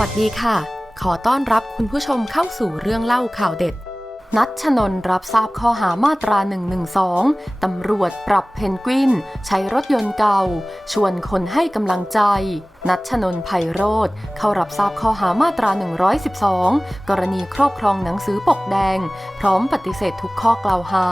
วัสดีค่ะ ขอต้อนรับคุณผู้ชมเข้าสู่เรื่องเล่าข่าวเด็ด นัทชนนรับทราบข้อหามาตรา 112 ตำรวจปรับเพนกวิน ใช้รถยนต์เก่า ชวนคนให้กำลังใจ นัทชนนไพโรธเข้ารับทราบข้อหามาตรา 112 กรณีครอบครองหนังสือปกแดง พร้อมปฏิเสธทุกข้อกล่าวหา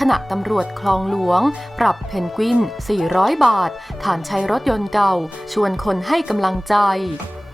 ขณะตำรวจคลองหลวง ปรับเพนกวิน 400 บาท ฐานใช้รถยนต์เก่า ชวนคนให้กำลังใจ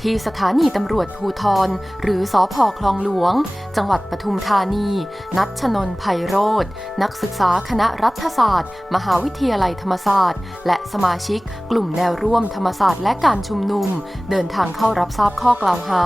ที่สถานีตำรวจภูทร หรือสอพอคลองหลวง จังหวัดปทุมธานี นัชนนไพโรธนักศึกษาคณะรัฐศาสตร์ มหาวิทยาลัยธรรมศาสตร์ และสมาชิก กลุ่มแนวร่วมธรรมศาสตร์และการชุมนุม เดินทางเข้ารับทราบข้อกล่าวหา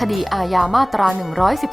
คดีอาญามาตรา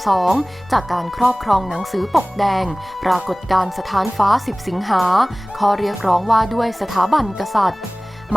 112 จากการครอบครองหนังสือปกแดง ปรากฏการสถานฟ้า 10 สิงหาข้อเรียกร้องว่าด้วยสถาบันกษัตริย์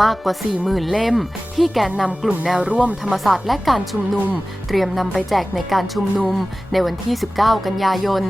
มากกว่า 40,000 เล่ม ที่แกนนำกลุ่มแนวร่วมธรรมศาสตร์และการชุมนุม เตรียมนำไปแจกในการชุมนุม ในวันที่ 19 กันยายน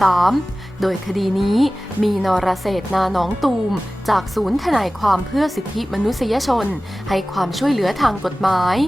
2563 โดยคดีนี้มีนรเศษนาหนองตูม จากศูนย์ทนายความเพื่อสิทธิมนุษยชน ให้ความช่วยเหลือทางกฎหมาย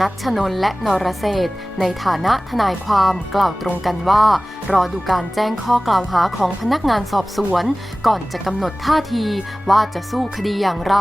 นัชนนและนรเศษในฐานะทนายความกล่าวตรงกันว่า รอดูการแจ้งข้อกล่าวหาของพนักงานสอบสวน ก่อนจะกำหนดท่าทีว่าจะสู้คดีอย่างไร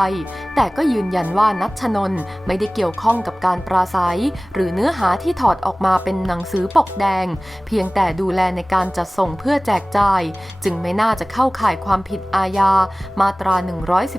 แต่ก็ยืนยันว่านัชนนไม่ได้เกี่ยวข้องกับการปราศัย หรือเนื้อหาที่ถอดออกมาเป็นหนังสือปกแดง เพียงแต่ดูแลในการจัดส่งเพื่อแจกจ่าย จึงไม่น่าจะเข้าข่ายความผิดอาญามาตรา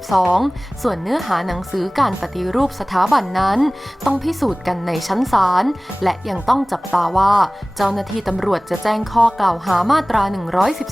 112 ส่วนเนื้อหาหนังสือการปฏิรูปสถาบันนั้น ต้องพิสูจน์กันในชั้นศาลและยังต้องจับตาว่า เจ้าหน้าที่ตำรวจจะแจ้งข้อกล่าวหามาตรา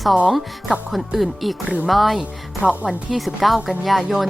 112 กับคนอื่นอีกหรือไม่ เพราะวันที่ 19 กันยายน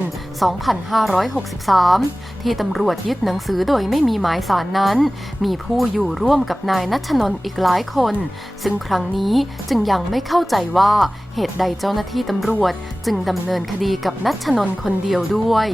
2563 ที่ตำรวจยึดหนังสือโดยไม่มีหมายสารนั้น มีผู้อยู่ร่วมกับนายนัชนนอีกหลายคน ซึ่งครั้งนี้จึงยังไม่เข้าใจว่าเหตุใดเจ้าหน้าที่ตำรวจ จึงดำเนินคดีกับนัชนนคนเดียวด้วย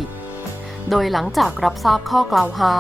โดยหลังจากรับทราบข้อกล่าวหา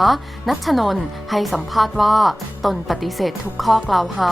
นัชนนให้สัมภาษณ์ว่า ตนปฏิเสธทุกข้อกล่าวหา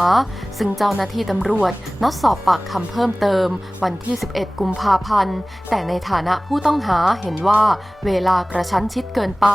ซึ่งเจ้าหน้าที่ตำรวจนัดสอบปากคำเพิ่มเติม วันที่ 11 กุมภาพันธ์ แต่ในฐานะผู้ต้องหาเห็นว่าเวลากระชั้นชิดเกินไป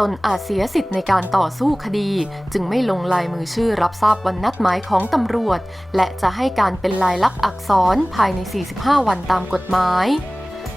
ตนอาจเสียสิทธิ์ในการต่อสู้คดี จึงไม่ลงลายมือชื่อรับทราบวันนัดหมายของตำรวจ และจะให้การเป็นลายลักษณ์อักษรภายใน 45 วันตามกฎหมาย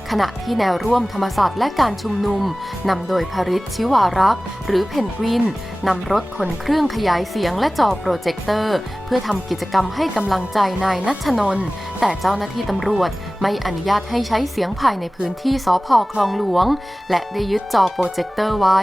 ขณะที่แนวร่วมธรรมศาสตร์และการชุมนุมนำโดยพริษชิวารักษ์ หรือเพนกวินนำรถขนเครื่องขยายเสียงและจอโปรเจคเตอร์ เพื่อทำกิจกรรมให้กำลังใจนายนัชนน แต่เจ้าหน้าที่ตำรวจ ไม่อนุญาตให้ใช้เสียงภายในพื้นที่สพคลองหลวง และได้ยึดจอโปรเจคเตอร์ไว้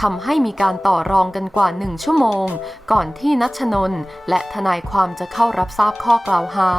ทำให้มีการต่อรองกันกว่า1ชั่วโมง ก่อนที่นัชนน และทนายความจะเข้ารับทราบข้อกล่าวหา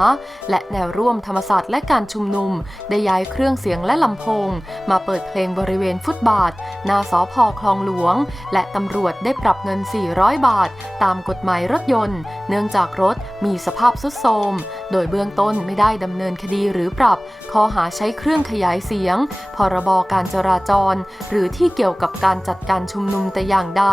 และแนวร่วมธรรมศาสตร์และการชุมนุม ได้ย้ายเครื่องเสียงและลำโพง มาเปิดเพลงบริเวณฟุตบาทหน้าสพคลองหลวง และตำรวจได้ปรับเงิน 400 บาท ตามกฎหมายรถยนต์ เนื่องจากรถมีสภาพสุดโทรมโดยเบื้องต้นไม่ได้ดำเนินคดีหรือปรับข้อหาใช้เครื่องขยายเสียง พรบการจราจร หรือที่เกี่ยวกับการจัดการชุมนุมแต่อย่างใด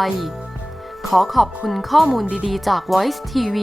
ขอขอบคุณข้อมูลดีๆ จาก Voice TV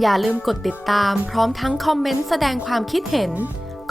อย่าลืมกดติดตามพร้อมทั้งคอมเมนต์แสดงความคิดเห็น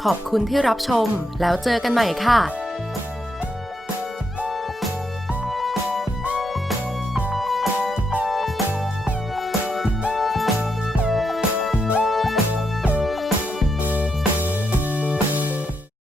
ขอบคุณที่รับชม แล้วเจอกันใหม่ค่ะ